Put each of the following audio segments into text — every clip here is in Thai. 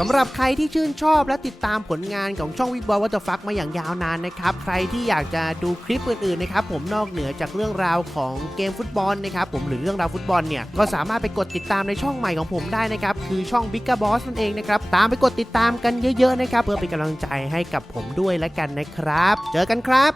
สำหรับใครที่ชื่นชอบและติดตามผลงานของช่องวิกบอลวัตฟักมาอย่างยาวนานนะครับ ใครที่อยากจะดูคลิปอื่นๆนะครับผมนอกเหนือจากเรื่องราวของเกมฟุตบอลนะครับผมหรือเรื่องราวฟุตบอลเนี่ยก็สามารถไปกดติดตามในช่องใหม่ของผมได้นะครับคือช่อง Big b o s s นั่นเองนะครับตามไปกดติดตามกันเยอะๆนะครับเพื่อเป็นกำลังใจให้กับผมด้วยและกันนะครับ เจอกันครับ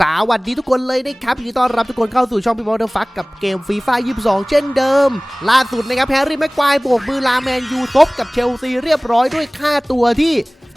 สวัสดีทุกคนเลยนะครับยินดีต้อนรับทุกคนเข้าสู่ช่องพี่บอลเดอร์ฟักกับเกมฟีฟ่า22 เช่นเดิม ล่าสุดนะครับแฮร์รี่แม็กควายโบกมือลาแมนยูซบกับเชลซีเรียบร้อยด้วยค่าตัวที่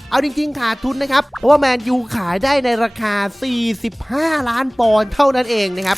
เอาจริงๆ ขาดทุนนะครับ เพราะว่าแมนยูขายได้ในราคา 45 ล้านปอนด์เท่านั้นเองนะครับ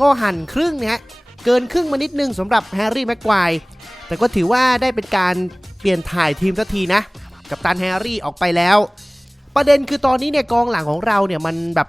ก็หั่นครึ่งนะฮะเกินครึ่งมานิดนึงสำหรับแฮร์รี่แม็กควายแต่ก็ถือว่าได้เป็นการเปลี่ยนถ่ายทีมสักทีนะ กับตันแฮร์รี่ออกไปแล้ว ประเด็นคือตอนนี้เนี่ยกองหลังของเราเนี่ยมันแบบ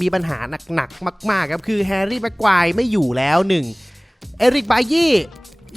มีปัญหาหนักๆมาก ๆ ครับ คือแฮร์รี่แม็กควายไม่อยู่แล้วหนึ่งเอริกบายี่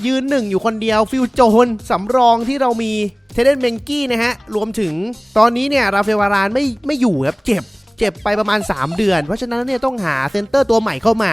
ยืนหนึ่งอยู่คนเดียวฟิลโจนสำรองที่เรามีเทเดนเบงกี้นะฮะ รวมถึงตอนนี้เนี่ยราเฟลวารานไม่ไม่อยู่ครับเจ็บเจ็บไปประมาณ 3 เดือน เพราะฉะนั้นเนี่ยต้องหาเซนเตอร์ตัวใหม่เข้ามา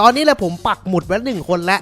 ตอนนี้แหละผมปักหมุดไว้หนึ่งคนแล้ว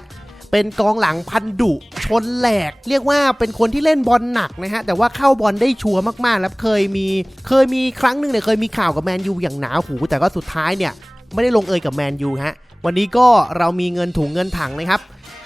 เป็นกองหลังพันดุ ชนแหลก เรียกว่าเป็นคนที่เล่นบอลหนักนะฮะ แต่ว่าเข้าบอลได้ชัวร์มากๆ แล้วเคยมี เคยมีครั้งหนึ่งเนี่ยเคยมีข่าวกับแมนยูอย่างหนาหู แต่ก็สุดท้ายเนี่ยไม่ได้ลงเอยกับแมนยูฮะ วันนี้ก็เรามีเงินถุงเงินถังนะครับ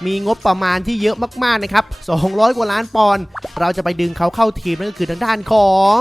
มีงบประมาณที่เยอะมากๆนะครับ 200 กว่าล้านปอนด์ เราจะไปดึงเขาเข้าทีมนั่นก็คือทางด้านของ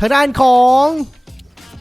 ทางด้านของ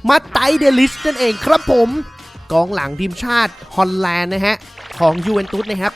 มัตไตเดลิสนั่นเองครับผม กองหลังทีมชาติฮอลแลนด์นะฮะ ของยูเวนตุสนะครับ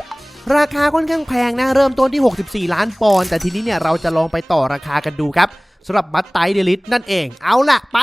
ราคาค่อนข้างแพงนะ เริ่มต้นที่ 64 ล้านปอนด์แต่ทีนี้เนี่ยเราจะลองไปต่อราคากันดูครับสำหรับบัตไตเดลิสนั่นเอง เอาล่ะไป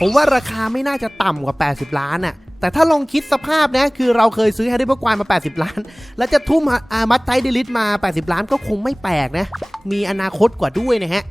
ผมว่าราคาไม่น่าจะต่ำกว่า 80 ล้านอะแต่ถ้าลองคิดสภาพนะ คือเราเคยซื้อแฮร์รี่พควายมา 80 ล้าน แล้วจะทุ่มอามัตไตเดลิสมา 80 ล้านก็คงไม่แปลกนะ มีอนาคตกว่าด้วยนะฮะ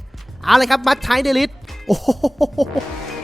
เอาเลยครับบัตไตเดลิสโอ้โห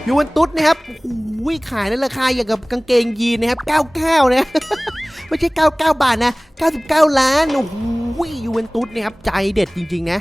ยูเวนตุสนะครับโอ้โหขายในราคาอย่างกับกางเกงยีนนะครับ 99 นะ ไม่ใช่ 99 บาทนะ 99 ล้าน โอ้โหยูเวนตุสเนี่ยครับใจเด็ดจริง ๆ นะ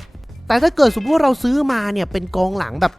แต่ถ้าเกิดสมมติว่าเราซื้อมาเนี่ยเป็นกองหลังแบบ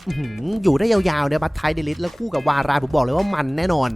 อยู่ได้ยาวๆเนี่ยบัตไทยเดลิสแล้วคู่กับวาราผมบอกเลยว่ามันแน่นอน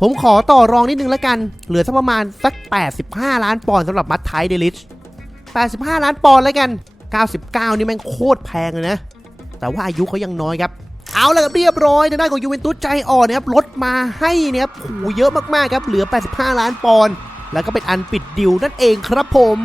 ผมขอต่อรองนิดนึงแล้วกัน เหลือสักประมาณสัก 85 ล้านปอนด์สำหรับมัตไทยเดลิส85 ล้านปอนด์แล้วกัน 99 นี่แม่งโคตรแพงเลยนะ แต่ว่าอายุเขายังน้อยครับ เอาละครับเรียบร้อยทางด้านของยูเวนตุสใจอ่อนนะครับลดมาให้เนี่ยครับโหเยอะมากๆครับเหลือ 85 ล้านปอนด์แล้วก็เป็นอันปิดดิวนั่นเองครับผม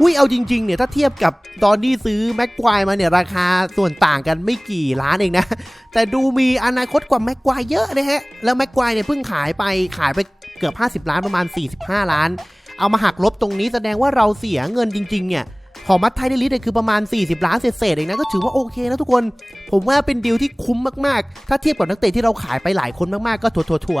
หุ้ยเอาจริงๆเนี่ยถ้าเทียบกับตอนที่ซื้อแม็กควายมาเนี่ยราคาส่วนต่างกันไม่กี่ล้านเองนะ แต่ดูมีอนาคตกว่าแม็กควายเยอะนะฮะ แล้วแม็กควายเนี่ยเพิ่งขายไปขายไปเกือบ 50 ล้านประมาณ 45 ล้าน เอามาหักลบตรงนี้แสดงว่าเราเสียเงินจริงๆเนี่ย ของมัดไทยเดลิสเนี่ยคือประมาณ 40 ล้านเศษๆเองนะก็ถือว่าโอเคนะทุกคน ผมว่าเป็นดีลที่คุ้มมากๆ ถ้าเทียบกับนักเตะที่เราขายไปหลายคนมากๆก็ถั่ว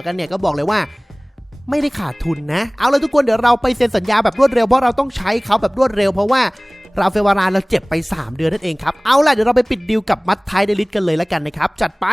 ๆกันเนี่ยก็บอกเลยว่าไม่ได้ขาดทุนนะ เอาเลยทุกคนเดี๋ยวเราไปเซ็นสัญญาแบบรวดเร็วเพราะเราต้องใช้เขาแบบรวดเร็วเพราะว่าราเฟวารานเราเจ็บไป 3 เดือนนั่นเองครับ เอาล่ะเดี๋ยวเราไปปิดดีลกับมัดไทยเดลิสกันเลยแล้วกันนะครับ จัดไป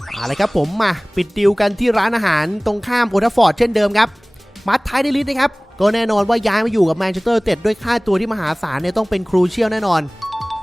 อาเลยครับผมมา ปิดดีลกันที่ร้านอาหารตรงข้ามโอทัฟฟอร์ดเช่นเดิมครับ มัดไทยเดลิสนะครับ ก็แน่นอนว่าย้ายมาอยู่กับแมนเชสเตอร์เต็ดด้วยค่าตัวที่มหาศาลเนี่ยต้องเป็นครูเชียลแน่นอน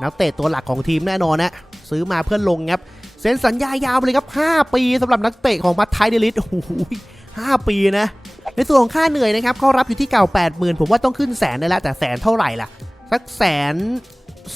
นักเตะตัวหลักของทีมแน่นอนนะซื้อมาเพื่อลงครับเซ็นสัญญายาวเลยครับ 5 ปีสำหรับนักเตะของมัดไทยเดลิสโอ้โห5ปีนะ ในส่วนของค่าเหนื่อยนะครับเขารับอยู่ที่เก่า 80,000 ผมว่าต้องขึ้นแสนได้แล้ว แต่แสนเท่าไหร่ล่ะ สักแสน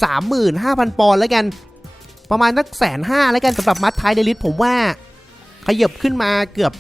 สามหมื่นห้าพันปอนด์แล้วกัน ประมาณสักแสนห้าแล้วกันสำหรับมัดไทยเดลิสผมว่าขยับขึ้นมาเกือบ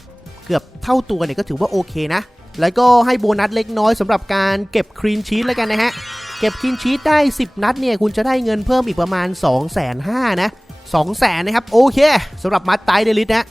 เกือบเท่าตัวเนี่ยก็ถือว่าโอเคนะ แล้วก็ให้โบนัสเล็กน้อยสำหรับการเก็บคลีนชีตแล้วกันนะฮะ เก็บคลีนชีตได้ 10 นัดเนี่ยคุณจะได้เงินเพิ่มอีกประมาณ 2 5 0 0 0 0นะ2 0 0 0 0นะครับโอเคสำหรับมัดไตเดลิสนะ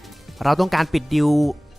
เราต้องการปิดดิว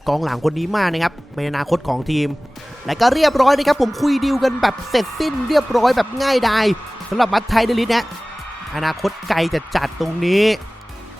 กองหลังคนนี้มากนะครับในอนาคตของทีม และก็เรียบร้อยนะครับผมคุยดิวกันแบบเสร็จสิ้นเรียบร้อยแบบง่ายดายสำหรับมัดไทเดลิสนะอนาคตไกลจะจัดตรงนี้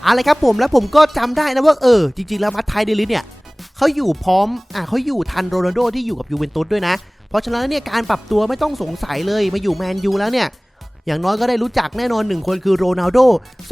อะไรครับผมแล้วผมก็จำได้นะว่าเออจริงๆแล้วมัดไทเดลิสเนี่ย เขาอยู่พร้อมอะเขาอยู่ทันโรนัลโดที่อยู่กับยูเวนตุสด้วยนะ เพราะฉะนั้นเนี่ยการปรับตัวไม่ต้องสงสัยเลยมาอยู่แมนยูแล้วเนี่ยอย่างน้อยก็ได้รู้จักแน่นอนหนึ่งคนคือโรนัลโด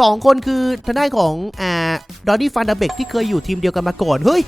สองคนคือทางด้านของอ่าดอนนี่ฟันดาเบกที่เคยอยู่ทีมเดียวกันมาก่อนเฮ้ย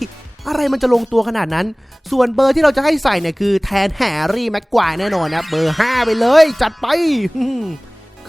อะไรมันจะลงตัวขนาดนั้น ส่วนเบอร์ที่เราจะให้ใส่เนี่ยคือแทนแฮร์รี่แม็กควายแน่นอนนะเบอร์ 5 ไปเลย จัดไป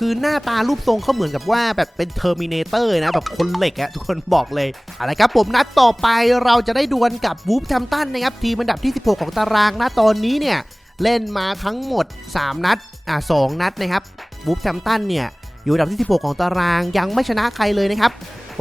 คือหน้าตารูปทรงเขาเหมือนกับว่าแบบเป็นเทอร์มินเตอร์นะ แบบคนเหล็กอะทุกคนบอกเลยอะไรครับผมนัดต่อไปเราจะได้ดวลกับวูฟแทมตันนะครับ ทีมอันดับที่ 16 ของตารางนะตอนนี้เนี่ย เล่นมาทั้งหมด 3 นัดอ่าสองนัดนะครับบูฟแซมตันเนี่ย อยู่อันดับที่ 16 ของตารางยังไม่ชนะใครเลยนะครับ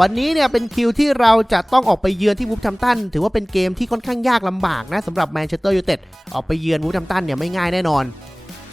วันนี้เนี่ยเป็นคิวที่เราจะต้องออกไปเยือนที่บูฟแซมตันถือว่าเป็นเกมที่ค่อนข้างยากลำบากนะสำหรับแมนเชสเตอร์ยูไนเต็ดออกไปเยือนบูฟแซมตันเนี่ยไม่ง่ายแน่นอน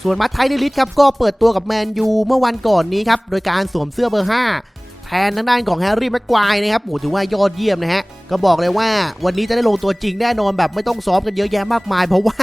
ส่วนมัตไทเดลิสครับก็เปิดตัวกับแมนยูเมื่อวันก่อนนี้ครับโดยการสวมเสื้อเบอร์ 5 แทนทางด้านของแฮร์รี่แม็กควายนะครับโอ้ถือว่ายอดเยี่ยมนะฮะก็บอกเลยว่าวันนี้จะได้ลงตัวจริงแน่นอนแบบไม่ต้องซ้อมกันเยอะแยะมากมาย เพราะว่า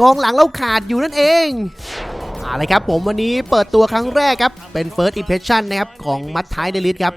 กองหลังเราขาดอยู่นั่นเองอาละครับผมวันนี้เปิดตัวครั้งแรกครับ เป็น First Impression นะครับของมัตไทเดลิสครับ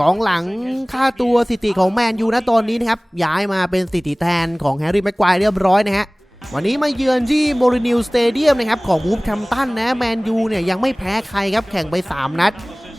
กองหลังค่าตัวสถิติของแมนยูนะตอนนี้นะครับย้ายมาเป็นสถิติแทนของแฮร์รี่แม็กควายเรียบร้อยนะฮะ วันนี้มาเยือนที่โมรินิวสเตเดียมนะครับของวูฟแฮมตันนะแมนยูเนี่ยยังไม่แพ้ใครครับแข่งไป 3 นัด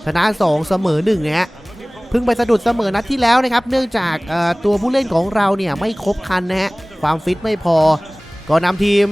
ชนะ 2 เสมอ1นะฮะเพิ่งไปสะดุดเสมอนัดที่แล้วนะครับ เนื่องจากตัวผู้เล่นของเราเนี่ยไม่ครบคันนะฮะความฟิตไม่พอ ก็นำทีม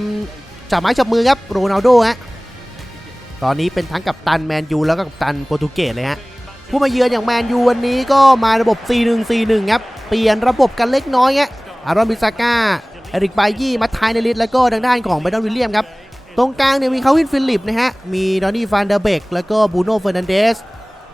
จับไม้จับมือครับโรนัลโดฮะตอนนี้เป็นทั้งกัปตันแมนยูแล้วก็กัปตันโปรตุเกสเลยฮะผู้มาเยือนอย่างแมนยูวันนี้ก็มาระบบ 4-1-4-1 ครับ เปลี่ยนระบบกันเล็กน้อยฮะอารอนบิซาก้า เอริกไบยี่มัตไทเนลิสแล้วก็ทางด้านของไบรอนวิลเลียมครับ ตรงกลางเนี่ยมีคาวินฟิลิปนะฮะ มีดอนนี่ฟานเดเบก แล้วก็บูโน่เฟอร์นันเดส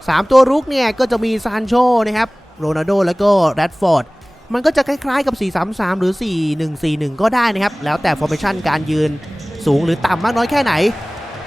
สามตัวรุกเนี่ยก็จะมีซานโชนะครับ โรนัลโดแล้วก็แรดฟอร์ด มันก็จะคล้ายๆกับ 4-3-3 หรือ 4-1-4-1 ก็ได้นะครับ แล้วแต่ฟอร์เมชันการยืนสูงหรือต่ำมากน้อยแค่ไหน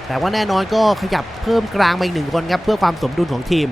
แต่ว่าแน่นอนก็ขยับเพิ่มกลางมาอีกหนึ่งคนครับเพื่อความสมดุลของทีม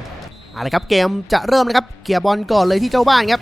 เอาละครับเกมจะเริ่มแล้วครับเกียร์บอลก่อนเลยที่เจ้าบ้านครับ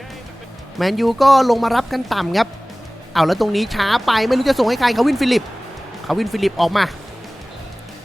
แมนยูก็ลงมารับกันต่ำครับ เอาแล้วตรงนี้ช้าไปไม่รู้จะส่งให้ใครเขาวินฟิลิปเขาวินฟิลิปออกมา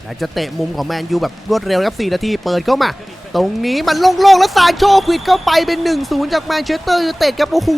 แล้วจะเตะมุมของแมนยูแบบรวดเร็วครับ 4 นาทีเปิดเข้ามา ตรงนี้มันโล่งๆ แล้วซานโชควิดเข้าไปเป็น 1-0 จากแมนเชสเตอร์ยูไนเต็ดครับ โอ้โห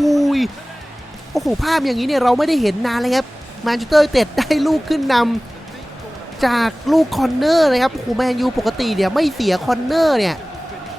โอ้โหภาพอย่างนี้เนี่ย เราไม่ได้เห็นนานเลยครับแมนเชสเตอร์ยูไนเต็ดได้ลูกขึ้นนำจากลูกคอนเนอร์นะครับโอ้โหแมนยูปกติเนี่ยไม่เสียคอนเนอร์เนี่ย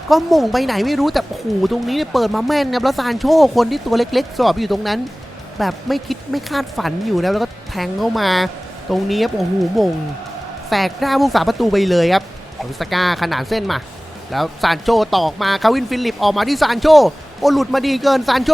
ก็หม่งไปไหนไม่รู้แต่โอ้โหตรงนี้เนี่ยเปิดมาแม่นครับแล้วซานโชคนที่ตัวเล็กๆ สอบอยู่ตรงนั้น แบบไม่คิดไม่คาดฝันอยู่นะแล้วก็แทงเข้ามาตรงนี้ครับโอ้โหม่งแสกหน้าผู้สาประตูไปเลยครับวิสกาขนานเส้นมา แล้วซานโชตอกมาคาวินฟิลิปออกมาที่ซานโชโอ้หลุดมาดีเกินซานโช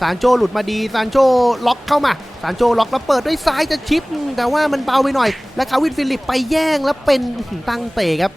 ซานโชหลุดมาดีซานโชล็อกเข้ามาซานโชล็อกแล้วเปิดด้วยซ้ายจะชิป แต่ว่ามันเบาไปหน่อย แล้วคาวินฟิลิปไปแย่งแล้วเป็นตั้งเตะครับ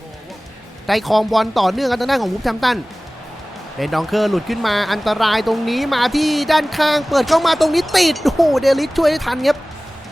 ได้ครองบอลต่อเนื่องกันทางด้านของวูฟแชมตัน เป็นดองเคอร์หลุดขึ้นมาอันตรายตรงนี้มาที่ด้านข้าง เปิดเข้ามาตรงนี้ติดโอ้โหเดลิสช่วยได้ทันครับ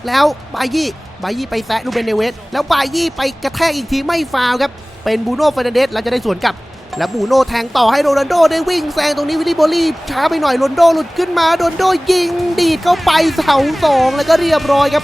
แล้วบายี่บายี่ไปแซะลูเบนเนเวสแล้วบายี่ไปกระแทกอีกทีไม่ฟาวครับเป็นบูโน่เฟรนเดสแล้วจะได้สวนกลับ แล้วบูโน่แทงต่อให้โรนัลโดได้วิ่งแซงตรงนี้วิลลี่โบลี่ช้าไปหน่อยโรนลโดหลุดขึ้นมาโรนโดยิงดีดเข้าไปเสาสองแล้วก็เรียบร้อยครับ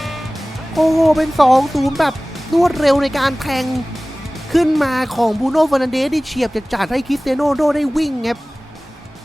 โอ้โหเป็น2อศูนย์แบบรวดเร็วในการแทงขึ้นมาของบูโน่ฟ e ร์นันเดสที่เฉียบจะจัดให้คริสเตียโนโดได้วิ่งครับ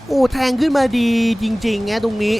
โอ้แทงขึ้นมาดีจริงๆนะตรงนี้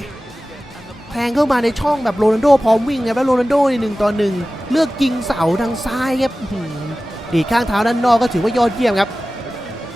แทงเข้ามาในช่องแบบโรนัลโดพร้อมวิ่งครับแล้วโรนัลโดในหนึ่งต่อหนึ่งเลือกยิงเสาทางซ้ายครับดีข้างเท้าด้านนอกก็ถือว่ายอดเยี่ยมครับ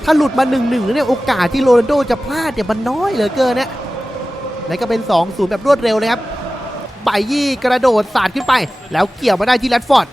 ถ้าหลุดมา1นหนึ่งเนี่ยโอกาสที่โรนัลโดจะพลาดเนี่ยมันน้อยเหลือเกินนะแล้วก็เป็น2 0แบบรวดเร็วเลยครับไบยี่กระโดดสาดขึ้นไป แล้วเกี่ยวมาได้ที่แรดฟอร์ด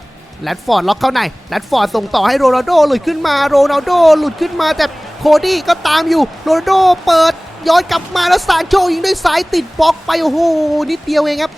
แรดฟอร์ดล็อกเข้าในแรดฟอร์ดส่งต่อให้โรนัลโดหลุดขึ้นมาโรนัลโดหลุดขึ้นมาแต่โคดี้ก็ตามอยู่โรนัลโดเปิด ย้อนกลับมาแล้วซานโชยิงด้วยซ้ายติดบล็อกไปโอ้โหนิดเดียวเองครับ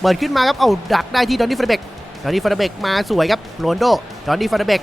เปิดขึ้นมาครับเอาดักได้ที่ดอนนี่ฟรเบกดอนนี่ฟรเบกมาสวยครับโรนโดดอนนี่ฟรเบก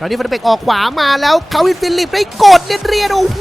ดอนนี่ฟรเบกออกขวามาแล้วคาวินฟิลิปได้กดเลียนเรียนๆโอ้โห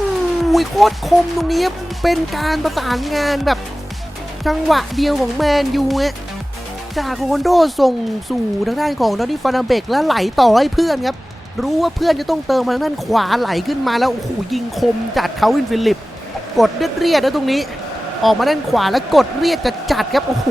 โคตรคมตรงนี้เป็นการประสานงานแบบจังหวะเดียวของแมนยูฮะจากโรนโดส่งสู่ทางด้านของดอนนี่ฟานาเบกแล้วไหลต่อให้เพื่อนครับ รู้ว่าเพื่อนจะต้องเติมมาด้านขวาไหลขึ้นมาแล้วโอ้โหยิงคมจัดเขาวินฟิลิป กดเรียดเรียดแล้วตรงนี้ ออกมาด้านขวาแล้วกดเรียดจะจัดครับโอ้โห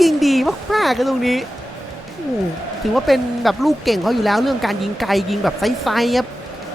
ยิงดีมากๆกันตรงนี้ถือว่าเป็นแบบลูกเก่งเขาอยู่แล้วเรื่องการยิงไกลยิงแบบไซส์ๆครับ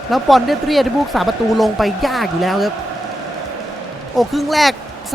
แล้วบอลเรียดเรียดที่พวกสาประตูลงไปยากอยู่แล้วครับโอ้ครึ่งแรก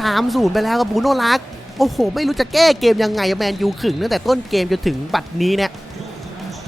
3-0ไปแล้วกับบูโนลักโอ้โห ไม่รู้จะแก้เกมยังไงแมนยูขึงตั้งแต่ต้นเกมจนถึงบัดนี้เนี่ย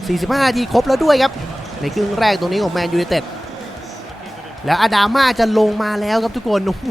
45นาทีครบแล้วด้วยครับ ในครึ่งแรกตรงนี้ของแมนยูไนเต็ดแล้วอาดาม่าจะลงมาแล้วครับทุกคนโอ้โห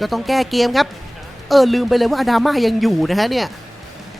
ก็ต้องแก้เกมครับ เออลืมไปเลยว่าอาดาม่ายังอยู่นะฮะเนี่ย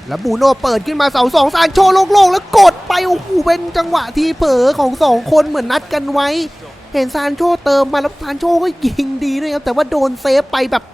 แล้วบูโน่เปิดขึ้นมาเสาสองซานโชโล่งๆแล้วกดไปโอ้โหเป็นจังหวะที่เผลอของสองคนเหมือนนัดกันไว้ เห็นซานโชเติมมาแล้วซานโชก็ยิงดีด้วยครับแต่ว่าโดนเซฟไปแบบ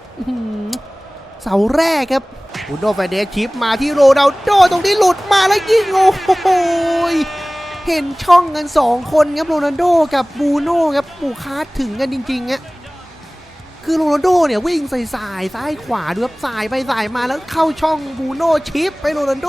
เสาแรกครับ บูโน่ไฟเดสชิปมาที่โรนัลโดตรงนี้หลุดมาแล้วยิงโอ้โหเห็นช่องกันสองคนครับโรนัลโดกับบูโน่ครับปูคาดถึงกันจริงๆอะคือโรนัลโดเนี่ยวิ่งใส่สายซ้ายขวาดูครับสายไปสายมาแล้วเข้าช่องบูโน่ชิปไปโรนัลโด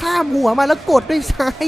ข้ามหัวมาแล้วกดด้วยซ้าย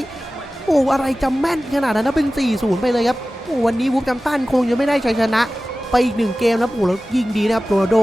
โอ้อะไรจะแม่นขนาดนั้นนะเป็น 4-0 ไปเลยครับโอ้วันนี้วูฟจัมตันคงจะไม่ได้ชัยชนะ ไปอีกหนึ่งเกมแล้วโอ้แล้วยิงดีนะครับโรนัลโด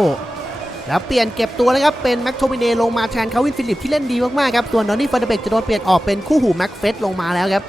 แล้วเปลี่ยนเก็บตัวแล้วครับเป็นแม็กโทมิเนลงมาแทนคาวินฟิลิปที่เล่นดีมากๆครับส่วนนอนนี่ฟันเดเบกจะโดนเปลี่ยนออกเป็นคู่หูแม็กเฟสลงมาแล้วครับ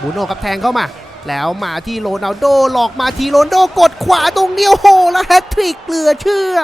บูโน่ครับแทงเข้ามา แล้วมาที่โรนัลโดหลอกมาทีโรนัลโดกดขวาตรงเดียวโหแล้วแฮตทริกเหลือเชื่อ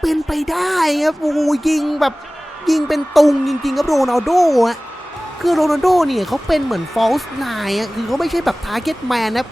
เป็นไปได้ครับโอ้ยิงแบบยิงเป็นตุงจริงๆครับโรนัลโดอะคือโรนัลโดเนี่ยเขาเป็นเหมือนฟอลส์ไนอะคือเขาไม่ใช่แบบทาร์เก็ตแมนนะ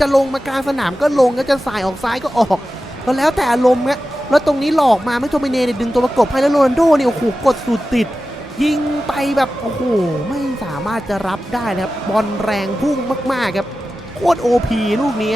จะลงมากลางสนามก็ลงก็จะสายออกซ้ายก็ออกก็แล้วแต่อารมณ์นะแล้วตรงนี้หลอกมาไม่โทมิเน่เนี่ยดึงตัวประกบให้แล้วโรนัลโดเนี่ยโอ้โหกดสุดติด ยิงไปแบบโอ้โหไม่สามารถจะรับได้นะครับบอลแรงพุ่งมากๆครับโคตรโอพีลูกนี้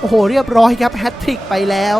โอ้โหเรียบร้อยครับแฮตทริกไปแล้ว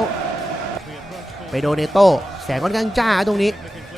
ไปโดเนโตแสงค่อนข้างจ้าตรงนี้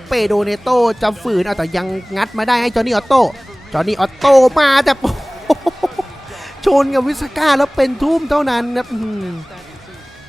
เปโดเนโตจะฝืนเอาแต่ยังงัดมาได้ให้จอห์นนี่ออโต้จอห์นนี่ออโต้มาแต่โอ้โห ชนกับวิสก้าแล้วเป็นทุ่มเท่านั้นครับ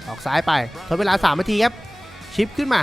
ออกซ้ายไปทดเวลา 3 นาทีครับ ชิปขึ้นมา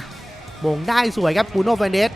โมงได้สวยครับบูโน่เฟนเดส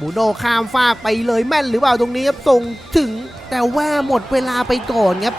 บูโน่ข้ามฟากไปเลยแม่นหรือเปล่าตรงนี้ครับส่งถึงแต่ว่าหมดเวลาไปก่อนครับ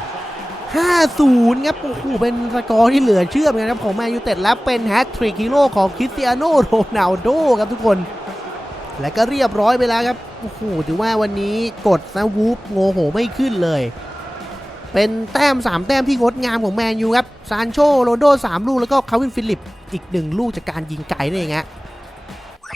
5-0 ครับ โอ้โห เป็นสกอร์ที่เหลือเชื่อเหมือนกันครับ ของแมนยูเต็ดและเป็นแฮตทริกฮีโร่ของคริสเตียโนโรนัลโดครับทุกคน และก็เรียบร้อยไปแล้วครับ โอ้โห ถือว่าวันนี้กดนะวูฟโงโหไม่ขึ้นเลย เป็นแต้ม 3 แต้มที่งดงามของแมนยูครับ ซานโชโรนโด 3 ลูก แล้วก็คาวินฟิลิป อีก 1 ลูกจากการยิงไกลนั่เองฮะ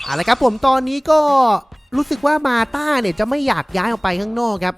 เอาละครับผมตอนนี้ก็รู้สึกว่ามาต้าเนี่ยจะไม่อยากย้ายออกไปข้างนอกครับ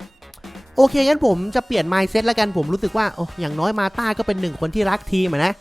โอเคงั้นผมจะเปลี่ยน mindset แล้วกันผมรู้สึกว่าโอ้อย่างน้อยมาต้าก็เป็นหนึ่งคนที่รักทีมอะนะ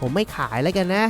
ผมไม่ขายแล้วกันนะ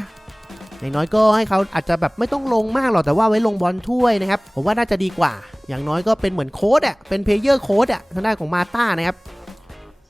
อย่างน้อยก็ให้เขาอาจจะแบบไม่ต้องลงมากหรอกแต่ว่าไว้ลงบอลถ้วยนะครับ ผมว่าน่าจะดีกว่า อย่างน้อยก็เป็นเหมือนโค้ดอะเป็นเพลเยอร์โค้ดอะทางด้านของมาต้านะครับ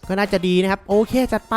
ก็น่าจะดีนะครับ โอเคจัดไป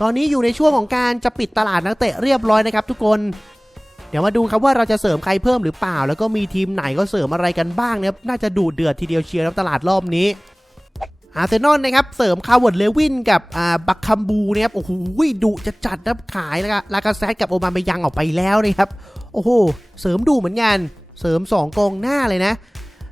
ตอนนี้อยู่ในช่วงของการจะปิดตลาดนักเตะเรียบร้อยนะครับทุกคนเดี๋ยวมาดูครับว่าเราจะเสริมใครเพิ่มหรือเปล่า แล้วก็มีทีมไหนก็เสริมอะไรกันบ้างนะครับน่าจะดูเดือดทีเดียวเชียร์รับตลาดรอบนี้อาร์เซนอลนะครับเสริมคาร์วอดเลวินกับอ่าบัคคัมบูนะครับโอ้โหดุจะจัดนะขายแล้วก็ลากาเซตกับโอมาเมยังออกไปแล้วนะครับโอ้โหเสริมดูเหมือนกันเสริม 2กองหน้าเลยนะ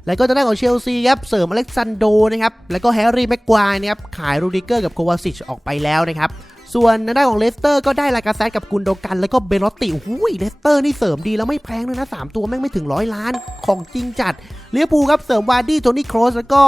แล้วก็จะได้ของเชลซีครับเสริมอเล็กซานโดนะครับแล้วก็แฮร์รี่แม็กควายนะครับขายรูดิเกอร์กับโควาซิชออกไปแล้วนะครับส่วนทางด้านของเลสเตอร์ก็ได้ลากาเซกับกุนโดกัน แล้วก็เบลอตติโอ้โหเลสเตอร์นี่เสริมดีแล้วไม่แพงด้วยนะสามตัวแม่งไม่ถึงร้อยล้านของจริงจัดเลียพูครับเสริมวาร์ดี้โทนี่โครสแล้วก็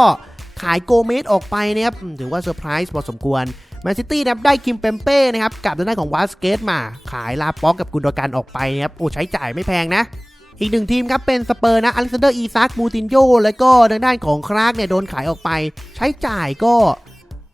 ขายโกเมสออกไปนะครับถือว่าเซอร์ไพรส์พอสมควรแมนซิตี้นะครับได้คิมเปมเป้นะครับกับด้านของวาสเกตมา ขายลาป็อกกับกุนโดกันออกไปนะครับโอ้ใช้จ่ายไม่แพงนะ อีกหนึ่งทีมครับเป็นสเปอร์นะอเล็กซานเดอร์อีซักมูตินโยแล้วก็ทางด้านของครากเนี่ยโดนขายออกไป ใช้จ่ายก็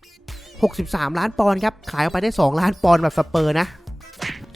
63 ล้านปอนด์ครับ ขายออกไปได้ 2 ล้านปอนด์แบบสเปอร์นะ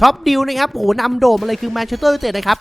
ช็อปดิวนะครับโอ้โหนำโด่มาเลยคือแมนเชสเตอร์ยูไนเต็ดนะครับ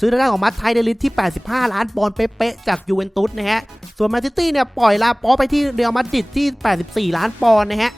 ซื้อทางด้านของมัตไทเดลิสที่ 85 ล้านปอนด์เป๊ะๆจากยูเวนตุสนะฮะ ส่วนแมนซิตี้เนี่ยปล่อยลาป๊อไปที่เรอัลมาดริดที่ 84 ล้านปอนด์นะฮะ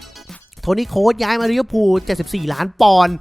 โทนี่โค้ชย้ายมาลิเวอร์พูล 74 ล้านปอนด์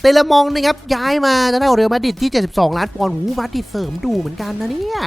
เตเลมองนะครับย้ายมาทางด้านของเรอัลมาดริดที่ 72 ล้านปอนด์หูมาดริดเสริมดูเหมือนกันนะเนี่ย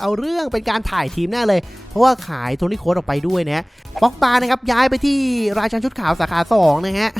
เอาเรื่องเป็นการถ่ายทีมแน่เลย เพราะว่าขายโทนี่โค้ชออกไปด้วยนะบ็อกบานะครับย้ายไปที่ราชันชุดขาวสาขา 2 นะฮะ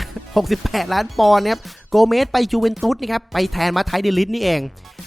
68 ล้านปอนด์นะครับโกเมสไปจูเวนตุสนะครับไปแทนมาไทเดลิสนี่เอง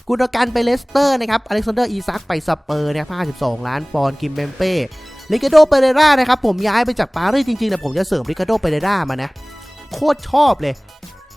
กุนกันไปเลสเตอร์นะครับอเล็กซานเดอร์อีซักไปสเปอร์นะครับ52 ล้านปอนด์กิมเบมเป้ลิกาโดเปเรรานะครับผมย้ายไปจากปารีสจริงๆแต่ผมจะเสริมลิกาโดเปเรรามานะโคตรชอบเลย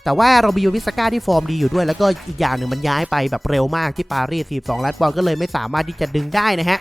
แต่ว่าเรามียูวิสก้าที่ฟอร์มดีอยู่ด้วย แล้วก็อีกอย่างหนึ่งมันย้ายไปแบบเร็วมากที่ปารีส 42 ล้านปอนด์ก็เลยไม่สามารถที่จะดึงได้นะฮะ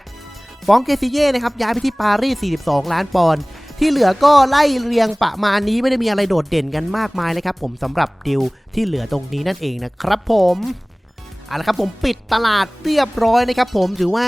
ฟองเกซิเย่นะครับย้ายไปที่ปารีส 42 ล้านปอนด์ที่เหลือก็ไล่เรียงประมาณนี้ไม่ได้มีอะไรโดดเด่นกันมากมายเลยครับผมสำหรับดิวที่เหลือตรงนี้นั่นเองนะครับผมเอาละครับผมปิดตลาดเรียบร้อยนะครับผมถือว่า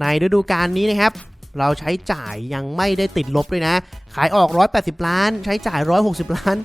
ในฤดูกาลนี้นะครับ เราใช้จ่ายยังไม่ได้ติดลบเลยนะ ขายออก 180 ล้าน ใช้จ่าย 160 ล้าน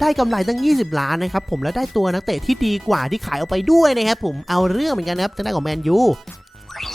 ได้กำไรตั้ง 20 ล้านนะครับผมแล้วได้ตัวนักเตะที่ดีกว่าที่ขายออกไปด้วยนะครับผมเอาเรื่องเหมือนกันนะครับทางด้านของแมนยู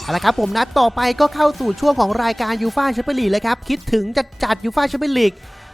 เอาละครับผมนัดต่อไปก็เข้าสู่ช่วงของรายการยูฟาแชมเปี้ยนลีกเลยครับคิดถึงจะจัดยูฟาแชมเปี้ยนลีก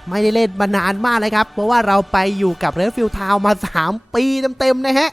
ไม่ได้เล่นมานานมากเลยครับเพราะว่าเราไปอยู่กับเรดฟิลทาวมา 3 ปีเต็มๆนะฮะ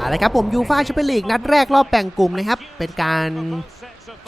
อาละครับผมยูฟาแชมเปี้ยนลีกนัดแรกรอบแบ่งกลุ่มนะครับ เป็นการ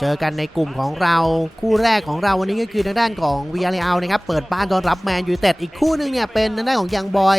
เจอกันในกลุ่มของเราคู่แรกของเราวันนี้ก็คือทางด้านของวิอาเรอัลนะครับ เปิดบ้านต้อนรับแมนยูเต็ดอีกคู่หนึงเนี่ยเป็นทางด้านของยังบอย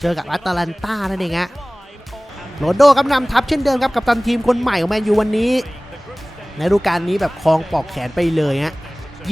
เจอกับอัตแลนต้านั่นเองฮะโรนโดครับนำทัพเช่นเดิมครับกับตันทีมคนใหม่ของแมนยูวันนี้ ในฤดูกาลนี้แบบคลองปอกแขนไปเลยฮะ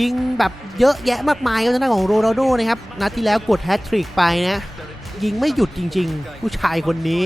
ยิงแบบเยอะแยะมากมายครับทางด้านของโรนัลโดนะครับนัดที่แล้วกดแฮตทริกไปนะยิงไม่หยุดจริง ๆ ผู้ชายคนนี้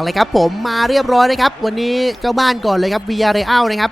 เอาเลยครับผมมาเรียบร้อยนะครับ วันนี้เจ้าบ้านก่อนเลยครับวิยาเรอัลนะครับ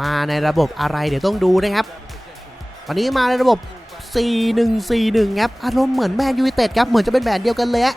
มาในระบบอะไรเดี๋ยวต้องดูนะครับ วันนี้มาในระบบ 4141 ครับ อารมณ์เหมือนแมนยูไนเต็ดครับ เหมือนจะเป็นแบรนเดียวกันเลยอะ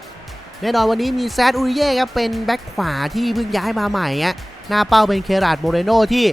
แน่นอนวันนี้มีแซดอูริเย่ครับ เป็นแบ็คขวาที่เพิ่งย้ายมาใหม่อะหน้าเป้าเป็นเคราดโมเรโนที่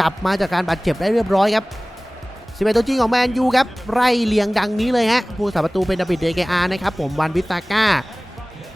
กลับมาจากการบาดเจ็บได้เรียบร้อยครับสิบเอ็ดตัวจริงของแมนยูครับ ไล่เลียงดังนี้เลยฮะผู้สาประตูเป็นดาบิดเดเกอาร์นะครับผมวันวิตาก้า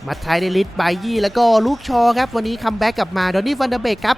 มาไทยเดลิสไบยี่แล้วก็ลูกชอครับ วันนี้คัมแบ็กกลับมาดอนนี่ฟันเดเบกครับ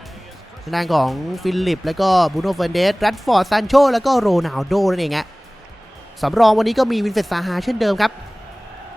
ทางด้านของฟิลิป แล้วก็บูโนเฟนเดสรัดฟอร์ดซานโชแล้วก็โรนัลโดนั่นเองฮะสำรองวันนี้ก็มีวินเฟสซาฮาเช่นเดิมครับ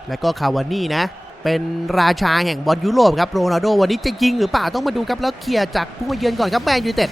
แล้วก็คาวานี่นะ เป็นราชาแห่งบอลยุโรปครับโรนัลโดวันนี้จะยิงหรือเปล่าต้องมาดูครับแล้วเคลียร์จากผู้มาเยือนก่อนครับแมนยูเต็ด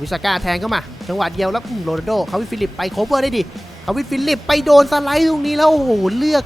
วิสาก้าแทงเข้ามา จังหวะเดียวแล้วโรนัลโดเขาวิฟิลิปไปโคเวอร์ได้ดีเขาวิฟิลิปไปโดนสไลด์ตรงนี้แล้วโอ้โหเลือก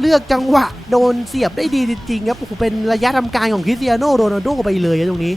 เลือกจังหวะโดนเสียบได้ดีจริงๆครับโอ้โหเป็นระยะทำการของคริสเตียโนโรนัลโดไปเลยอะตรงนี้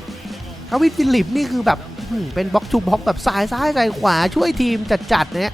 คาวินฟิลิปนี่คือแบบเป็นบล็อกทูบล็อกแบบซ้ายซ้ายซ้ายขวาช่วยทีมจัดๆนะ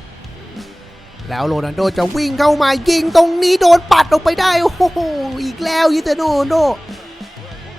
แล้วโรนัลโดจะวิ่งเข้ามายิงตรงนี้โดนปัดออกไปได้โอ้โหอีกแล้วคริสเตโนโรนัลโด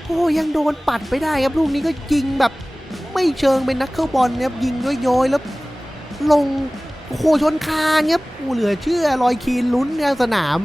โอ้ยังโดนปัดไปได้ครับลูกนี้ก็ยิงแบบไม่เชิงเป็นนักเข้าบอลนะครับยิงย้อยๆแล้วลงโอ้โหชนคานครับเหลือเชื่อลอยคีนลุ้นกลางสนาม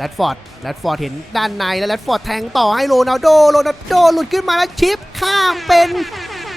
แรดฟอร์ดแรดฟอร์ดเห็นด้านในแล้วแรดฟอร์ดแทงต่อให้โรนัลโดโรนัลโดหลุดขึ้นมาแล้วชิปข้ามเป็น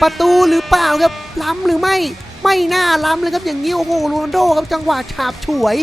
ประตูหรือเปล่าครับล้ำหรือไม่ไม่น่าล้ำเลยครับอย่างนี้โอ้โหโรนัลโดครับจังหวะฉาบฉวย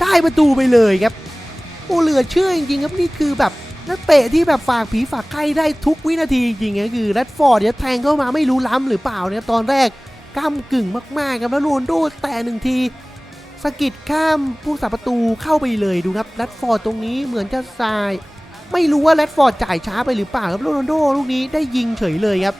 ได้ประตูไปเลยครับโอ้เหลือเชื่อจริงๆครับนี่คือแบบนักเตะที่แบบฝากผีฝากไข้ได้ทุกวินาทีจริงๆก็คือแรดฟอร์ดเนี่ยแทงเข้ามาไม่รู้ล้ำหรือเปล่าเนี่ยตอนแรกก้ากึ่งมากๆครับแล้วโรนัลโดแต่หนึ่งที สะกิดข้ามผู้สาประตูเข้าไปเลยดูครับแรดฟอร์ดตรงนี้เหมือนจะทราย ไม่รู้ว่าแรดฟอร์ดจ่ายช้าไปหรือเปล่าครับโรนัลโดลูกนี้ได้ยิงเฉยเลยครับ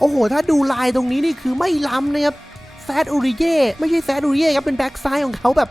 โอ้โห ถ้าดูลายตรงนี้นี่คือไม่ล้ำนะครับแซดอูริเย่ไม่ใช่แซดอูริเย่ครับเป็นแบ็กซ้ายของเขาแบบ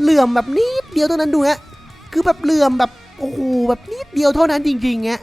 เหลื่อมแบบนิดเดียวเท่านั้นดูฮะคือแบบเหลื่อมแบบโอ้โหแบบนิดเดียวเท่านั้นจริงๆฮะ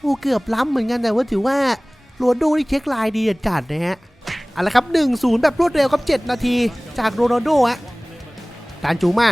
โอ้เกือบล้ำเหมือนกันแต่ว่าถือว่าโรนัลโดนี่เช็คลายดีจัดนะฮะเอาละครับ1-0แบบรวดเร็วครับ 7 นาทีจากโรนัลโดฮะ ดานจูมา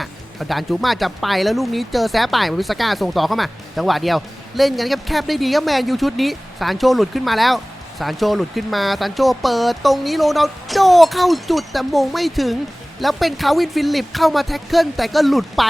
ดานจูมาจะไปแล้วลูกนี้เจอแซะไปวิสก้าส่งต่อเข้ามา จังหวะเดียว เล่นกันแคบๆได้ดีครับแมนยูชุดนี้ซานโชหลุดขึ้นมาแล้วซานโชหลุดขึ้นมาซานโชเปิดตรงนี้โรนัลโดเข้าจุดแต่มงไม่ถึง แล้วเป็นคาวินฟิลิปเข้ามาแท็กเกิลแต่ก็หลุดไป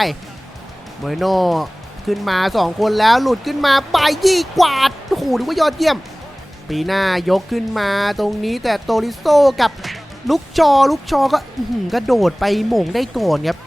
โมโนขึ้นมา 2 คนแล้วหลุดขึ้นมาบายยี่กวาดโอ้โหถือว่ายอดเยี่ยม ปีหน้ายกขึ้นมาตรงนี้แต่โตริโซกับลูกชอลูกชอก็กระโดดไปหม่งได้ก่อนครับ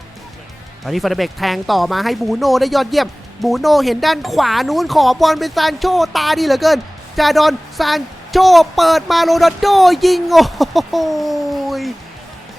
ตอนนี้ฟาเดเบกแทงต่อมาให้บูโน่ได้ยอดเยี่ยม บูโน่เห็นด้านขวานู้นขอบอลเป็นซานโชตาดีเหลือเกิน จาดอนซานโชเปิดมาโรนัลโดยิง โอ้โห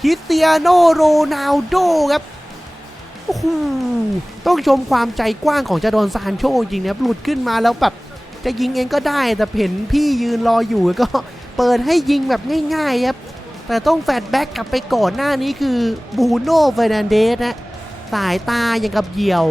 คริสเตียโนโรนัลโดครับโอ้โหต้องชมความใจกว้างของจาดอนซานโชจริงนะครับหลุดขึ้นมาแล้วแบบจะยิงเองก็ได้แต่เห็นพี่ยืนรออยู่ก็เปิดให้ยิงแบบง่ายๆครับแต่ต้องแฟลชแบ็กกลับไปก่อนหน้านี้คือบูโน่เฟรนันเดสนะ สายตายังกับเหี่ยว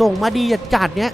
ส่งมาดีจัดๆเนี้ย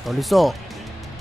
โตริโซ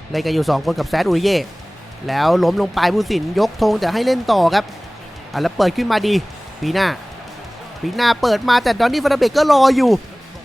เล่นกันอยู่ 2 คนกับแซดอูริเย่แล้วล้มลงไปผู้สินยกธงแต่ให้เล่นต่อครับอะแล้วเปิดขึ้นมาดีปีหน้าปีหน้าเปิดมาแต่ดอนนี่ฟานาเบกก็รออยู่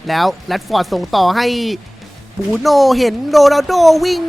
แล้วแรดฟอร์ดส่งต่อให้บูโนเห็นโรนัลโดวิ่ง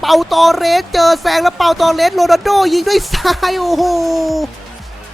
เปาตอเรสเจอแซงแล้วเปาตอเรสโรนัลโดยิงด้วยซ้ายโอ้โห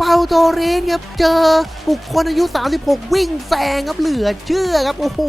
เปาตอเรสครับเจอบุคคลอายุ 36 วิ่งแซงครับเหลือเชื่อครับโอ้โห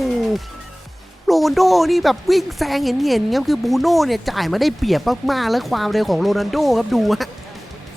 โรนโดนี่แบบวิ่งแซงเห็นเห็นๆครับคือบูโน่เนี่ยจ่ายมาได้เปรียบมากๆแล้วความเร็วของโรนัลโดครับดูฮะ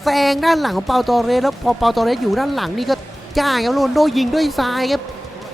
แซงด้านหลังของเปาโตเรสแล้วพอเปาโตเรสอยู่ด้านหลังนี่ก็จ้าครับโรนโดยิงด้วยซ้ายครับ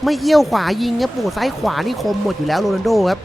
ไม่เอี้ยวขวายิงครับโอ้ซ้ายขวานี่คมหมดอยู่แล้วโรนัลโดครับ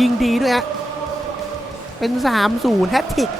ยิงดีด้วยฮะเป็น3-0แฮตทริก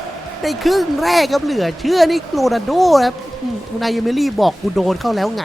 ในครึ่งแรกครับเหลือเชื่อนี่โรนัลโดครับ อืมอูนายเยเมลี่บอกกูโดนเข้าแล้วไง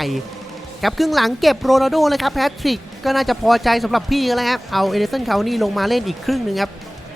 ครับครึ่งหลังเก็บโรนัลโดเลยครับแพทริกก็น่าจะพอใจสำหรับพี่แล้วครับ เอาเอเดสันคาวนี่ลงมาเล่นอีกครึ่งหนึ่งครับ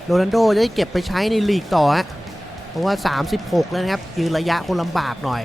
โรนัลโดจะได้เก็บไปใช้ในลีกต่อฮะ เพราะว่า 36 แล้วนะครับ ยืนระยะคนลำบากหน่อย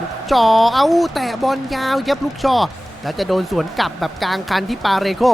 ลูกจอเอาแต่บอลยาวยับลูกชอ แล้วจะโดนสวนกลับแบบกลางคันที่ปาเรโค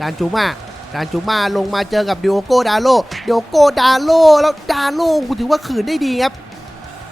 ดานจูมาดานจูมาลงมาเจอกับดิโอโกดาโลดิโอโกดาโลแล้วดาโลกูถือว่าขืนได้ดีครับ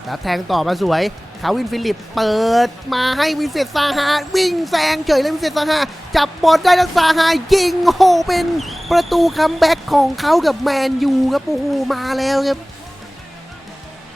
แล้วแทงต่อมาสวยคาวินฟิลิปเปิดมาให้วินเซตซาฮาวิ่งแซงเฉยเลยวินเซตซาฮาจับบอลได้แล้วซาฮายิงโหเป็นประตูคัมแบ็กของเขากับแมนยูครับโอ้โหมาแล้วครับ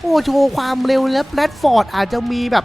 โอ้โชว์ความเร็วแล้วแรดฟอร์ดอาจจะมีแบบ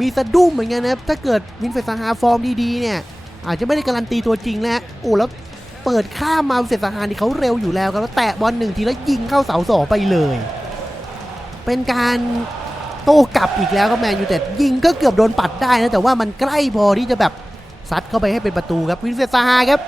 มีสะดุ้งเหมือนกันนะถ้าเกิดวินเซตซาฮาฟอร์มดีๆเนี่ยอาจจะไม่ได้การันตีตัวจริงแล้วโอ้แล้วเปิดข้ามมาวินเซตซาฮาที่เขาเร็วอยู่แล้วครับแล้วแตะบอลหนึ่งทีแล้วยิงเข้าเสาสองไปเลย เป็นการโต้กลับอีกแล้วครับแมนยูแต่ยิงก็เกือบโดนปัดได้นะแต่ว่ามันใกล้พอที่จะแบบซัดเข้าไปให้เป็นประตูครับวินเซตซาฮาครับ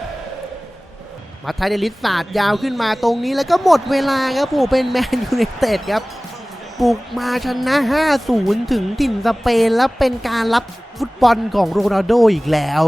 มาไทยเดลิสศาสตร์ยาวขึ้นมาตรงนี้แล้วก็หมดเวลาครับผู้เป็นแมนยูไนเต็ดครับบุกมาชนะ 5-0 ถึงถิ่นสเปนแล้วเป็นการรับฟุตบอลของโรนัลโดอีกแล้ว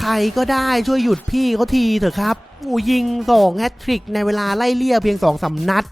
ใครก็ได้ช่วยหยุดพี่เขาทีเถอะครับอ้ยิง2แฮตทริกในเวลาไล่เลี่ยเพียง2อสนัด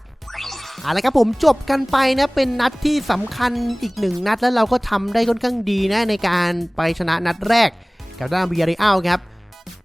เอาละครับผมจบกันไปนะเป็นนัดที่สำคัญอีกหนึ่งนัดแล้วเราก็ทำได้ค่อนข้างดีนะในการไปชนะนัดแรกกับด้านบียาริอัลครับ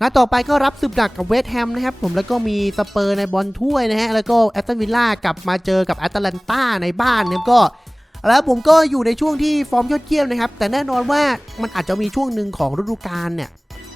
นัดต่อไปก็รับสืบดักกับเวสต์แฮมนะครับผมแล้วก็มีสเปอร์ในบอลถ้วยนะฮะแล้วก็แอตตันวิลล่ากลับมาเจอกับแอตแลนตาในบ้านเนี่ยก็แล้วผมก็อยู่ในช่วงที่ฟอร์มยอดเยี่ยมนะครับ แต่แน่นอนว่ามันอาจจะมีช่วงหนึ่งของฤดูกาลเนี่ย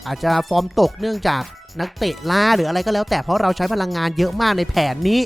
อาจจะฟอร์มตกเนื่องจากนักเตะล้าหรืออะไรก็แล้วแต่เพราะเราใช้พลังงานเยอะมากในแผนนี้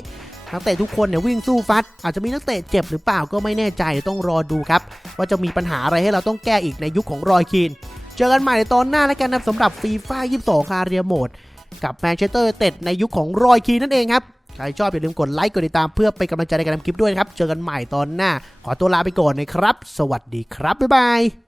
นักเตะทุกคนเนี่ยวิ่งสู้ฟัด อาจจะมีนักเตะเจ็บหรือเปล่าก็ไม่แน่ใจต้องรอดูครับ ว่าจะมีปัญหาอะไรให้เราต้องแก้อีกในยุคของรอยคีน เจอกันใหม่ในตอนหน้าแล้วกันนะสำหรับฟีฟ่า22 คาเรียโหมด กับแมนเชสเตอร์เต็ดในยุคของรอยคีนนั่นเองครับใครชอบอย่าลืมกดไลค์กดติดตามเพื่อเป็นกำลังใจในการทำคลิปด้วยครับ เจอกันใหม่ตอนหน้า ขอตัวลาไปก่อนนะครับ สวัสดีครับบ๊ายบาย